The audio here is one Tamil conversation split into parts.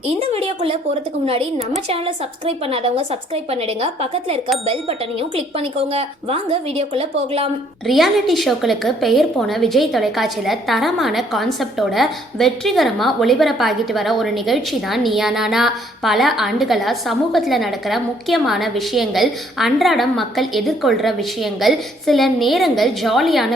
இந்த வீடியோக்குள்ளே போறதுக்கு முன்னாடி நம்ம சேனலை சப்ஸ்கிரைப் பண்ணாதவங்க சப்ஸ்கிரைப் பண்ணிடுங்க. பக்கத்தில் இருக்க பெல் பட்டனையும் கிளிக் பண்ணிக்கோங்க. வாங்க வீடியோக்குள்ளே போகலாம். ரியாலிட்டி ஷோக்களுக்கு பெயர் போன விஜய் தொலைக்காட்சியில் தரமான கான்செப்டோட வெற்றிகரமாக ஒளிபரப்பாகிட்டு வர ஒரு நிகழ்ச்சி தான் நீயா நானா. பல ஆண்டுகளாக சமூகத்தில் நடக்கிற முக்கியமான விஷயங்கள் அன்றாடம் மக்கள் எதிர்கொள்கிற விஷயங்கள் சில நேரங்கள் ஜாலியான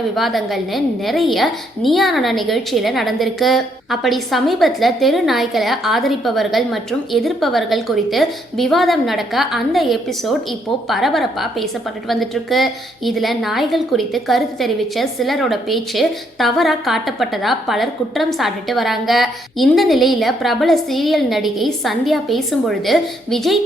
விவாதங்கள்னு நிறைய நீயா நானா நிகழ்ச்சியில் நடந்திருக்கு. அப்படி சமீபத்தில் தெரு நாய்களை ஆதரிப்பவர்கள் மற்றும் எதிர்ப்பவர்கள் குறித்து விவாதம் நடக்க அந்த எபிசோட் இப்போ பரபரப்பா பேசப்பட்டுட்டு வந்துட்டு இருக்கு இதுல நாய்கள் குறித்து கருத்து தெரிவித்த சிலரோட பேச்சு தவறா காட்டப்பட்டதா பலர் குற்றம் சாட்டிட்டு வராங்க. இந்த நிலையில பிரபல சீரியல் நடிகை சந்தியா பேசும்பொழுது விஜய்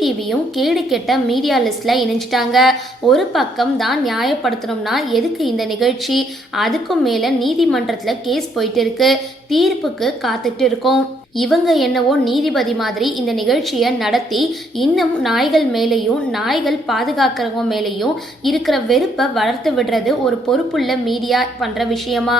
டிவியும் கேடு கெட்ட மீடியா லிஸ்ட்ல இணைஞ்சிட்டாங்க. ஒரு பக்கம் தான் நியாயப்படுத்தணும்னா எதுக்கு இந்த நிகழ்ச்சி? அதுக்கும் மேல நீதிமன்றத்தில் கேஸ் போயிட்டு இருக்கு. தீர்ப்புக்கு காத்துட்டு இருக்கோம். இவங்க என்னவோ நீதிபதி மாதிரி இந்த நிகழ்ச்சியை நடத்தி இன்னும் நாய்கள் மேலேயும் நாய்கள் பாதுகாக்கிறவங்க மேலேயும் இருக்கிற வெறுப்பை வளர்த்து விடுறது ஒரு பொறுப்புள்ள மீடியா பண்ணுற விஷயமா?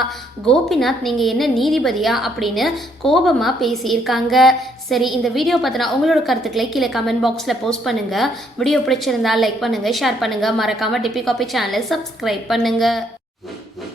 கோபிநாத் நீங்கள் என்ன நீதிபதியா அப்படின்னு கோபமாக பேசியிருக்காங்க. சரி இந்த வீடியோ பார்த்தினா உங்களோட கருத்துக்களை கீழே கமெண்ட் பாக்ஸில் போஸ்ட் பண்ணுங்கள் வீடியோ பிடிச்சிருந்தா லைக் பண்ணுங்கள் ஷேர் பண்ணுங்கள் மறக்காமல் டிபி காபி சேனலை சப்ஸ்கிரைப் பண்ணுங்கள்